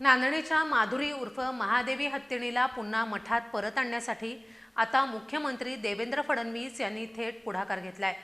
नांदणीच्या माधुरी उर्फ महादेवी हत्तीणीला पुन्हा मठात परत आणण्यासाठी आता मुख्यमंत्री देवेंद्र फडणवीस यांनी थेट पुढाकार घेतलाय.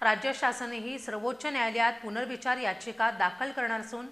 राज्य शासनही सर्वोच्च न्यायालयात पुनर्विचार याचिका दाखल करणार असून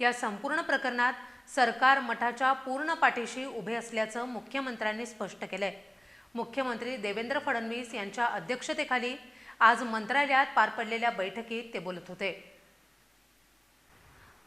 या संपूर्ण प्रकरणात सरकार मठाच्या पूर्ण पाठीशी उभे असल्याचं मुख्यमंत्र्यांनी स्पष्ट केलंय. मुख्यमंत्री देवेंद्र फडणवीस यांच्या अध्यक्षतेखाली आज मंत्रालयात पार पडलेल्या बैठकीत ते बोलत होते.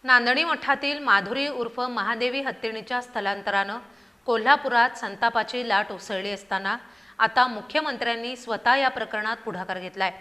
नांदणी मठातील माधुरी उर्फ महादेवी हत्तीणीच्या स्थलांतरानं कोल्हापुरात संतापाची लाट उसळली असताना आता मुख्यमंत्र्यांनी स्वतः या प्रकरणात पुढाकार घेतलाय.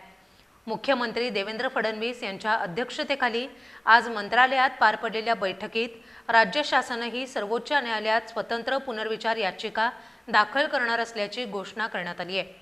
मुख्यमंत्री देवेंद्र फडणवीस यांच्या अध्यक्षतेखाली आज मंत्रालयात पार पडलेल्या बैठकीत राज्य शासनही सर्वोच्च न्यायालयात स्वतंत्र पुनर्विचार याचिका दाखल करणार असल्याची घोषणा करण्यात आली आहे.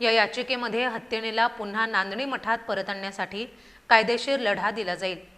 या याचिकेमध्ये हत्येणीला पुन्हा नांदणी मठात परत आणण्यासाठी कायदेशीर लढा दिला जाईल.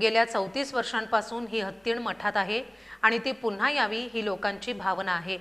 गेल्या चौतीस वर्षांपासून ही हत्तीण मठात आहे आणि ती पुन्हा यावी ही लोकांची भावना आहे.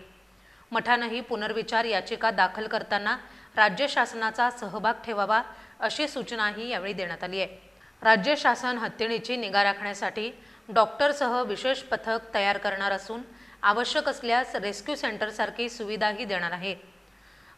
मठानंही पुनर्विचार याचिका दाखल करताना राज्य शासनाचा सहभाग ठेवावा अशी सूचनाही यावेळी देण्यात आली आहे. राज्य शासन हत्तीणीची निगा राखण्यासाठी डॉक्टरसह विशेष पथक तयार करणार असून आवश्यक असल्यास रेस्क्यू सेंटरसारखी सुविधाही देणार आहे.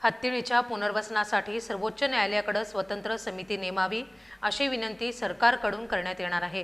हत्तीणीच्या पुनर्वसनासाठी सर्वोच्च न्यायालयाकडे स्वतंत्र समिती नेमावी अशी विनंती सरकारकडून करण्यात येणार आहे.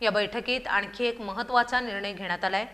या बैठकीत आणखी एक महत्त्वाचा निर्णय घेण्यात आलाय.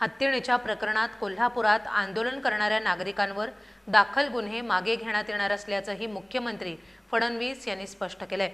हत्तीणीच्या प्रकरणात कोल्हापुरात आंदोलन करणाऱ्या नागरिकांवर दाखल गुन्हे मागे घेण्यात येणार असल्याचंही मुख्यमंत्री फडणवीस यांनी स्पष्ट केलंय.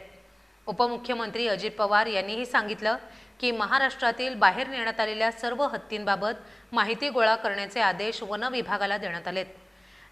उपमुख्यमंत्री अजित पवार यांनीही सांगितलं की महाराष्ट्रातील बाहेर नेण्यात आलेल्या सर्व हत्तींबाबत माहिती गोळा करण्याचे आदेश वन विभागाला देण्यात आलेत.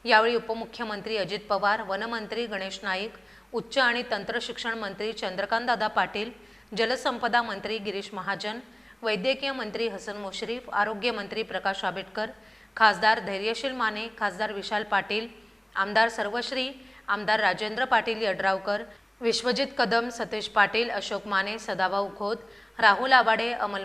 यावेळी उपमुख्यमंत्री अजित पवार वनमंत्री गणेश नाईक उच्च आणि तंत्रशिक्षण मंत्री चंद्रकांतदादा पाटील जलसंपदा मंत्री गिरीश महाजन वैद्यकीय मंत्री हसन मुश्रीफ आरोग्यमंत्री प्रकाश आंबेडकर खासदार धैर्यशील माने खासदार विशाल पाटील आमदार सर्वश्री आमदार राजेंद्र पाटील यड्रावकर विश्वजित कदम सतीश पाटील अशोक माने सदाभाऊ खोत राहुल आवाडे अमल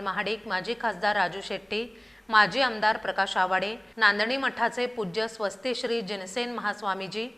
महाडिक माजी खासदार राजू शेट्टी माजी आमदार प्रकाश आवाडे नांदणी मठाचे पूज्य स्वस्तिश्री जनसेन महास्वामीजी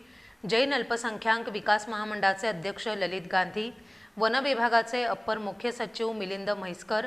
जैन अल्पसंख्याक विकास महामंडळाचे अध्यक्ष ललित गांधी वन विभागाचे अप्पर मुख्य सचिव मिलिंद म्हैसकर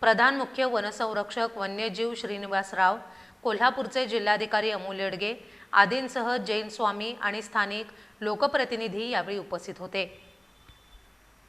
प्रधान मुख्य वनसंरक्षक वन्यजीव श्रीनिवास राव कोल्हापूरचे जिल्हाधिकारी अमोल येडगे आदींसह जैन स्वामी आणि स्थानिक लोकप्रतिनिधी यावेळी उपस्थित होते.